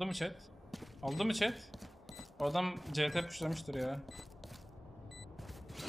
Oldu mu chat? Oldu mu chat? O adam CT puşlamıştır ya.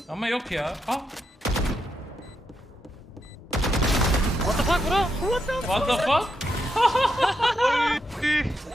Ama yok ya. Ah! What the fuck bro? What the What the fuck?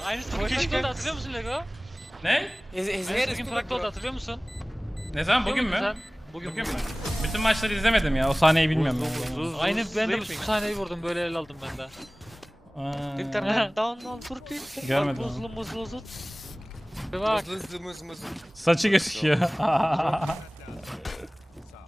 Aynısı bugün oldu hatırlıyor musun Lego? Ne? His, his hair Aynısı is bugün too big, oldu bro. hatırlıyor musun? Ne zaman bugün mü? sen? Bugün, Bugün mü? Bütün maçları izlemedim ya. O sahneyi bilmiyorum. ben. Aynı ben de bu sahneyi vurdum böyle el aldım ben de. Internet down on Turkey. Görmedim Muzlu muzlu muzlu. Bir bak. Muzlu muzlu muzlu. Saçı gözüküyor.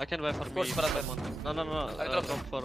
I can buy for Of course, me. brother. No, no, no. I Uh, drop drop for